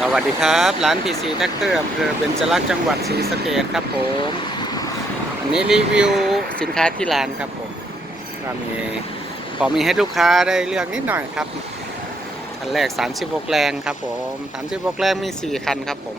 สวัสดีครับร้านพีซีแท็กเตอร์อำเภอเบญจรักษ์จังหวัดศรีสะเกษครับผมอันนี้รีวิวสินค้าที่ร้านครับผมก็มีพอมีให้ลูกค้าได้เลือกนิดหน่อยครับคันแรก 36 แรงครับผม36 แรงมี 4 คันครับผม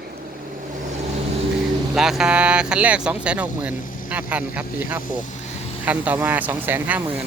ราคาคันแรก 265,000 ครับปี 56 คันต่อมา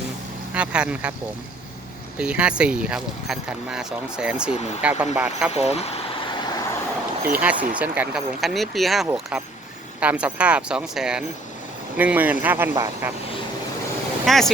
255,000 ครับผม ปี 54 ครับผม คันถัดมา 249,000 บาทครับผม ปี 54 เช่นกันครับผม คันนี้ปี 56 ครับ ตามสภาพ 2 1 5 0 0 0 บาทครับ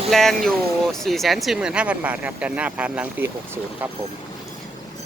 50 แรงอยู่ 4 4 5 0 0 0 บาทครับกันหน้าพันหลังปี 60 ครับผม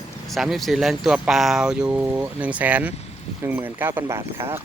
34 แรงตัวเปล่าอยู่ 1 1 9 0 0 0 บาทครับ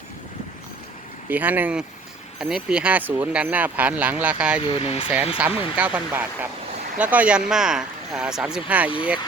ปี 51 อันนี้ปี 50 ด้านหน้าพันหลังราคาอยู่ 1 3 9 0 0 0 บาทครับ แล้วก็ยันมาอ่า35 EX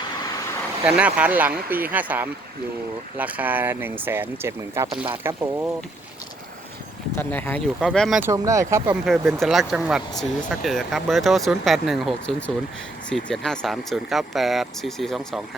ด้านหน้าพันหลังปี 53 อยู่ราคา 179,000 บาทครับผมท่านใดหาอยู่ก็แวะมาชมได้ครับอำเภอเบญจลักษณ์จังหวัดศรีสะเกษครับ เบอร์โทร 0816004753 098 4422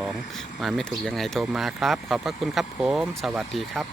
502มาไม่ถูกยังไงโทรมาครับ ขอบพระคุณครับผม สวัสดีครับ